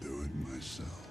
do it myself.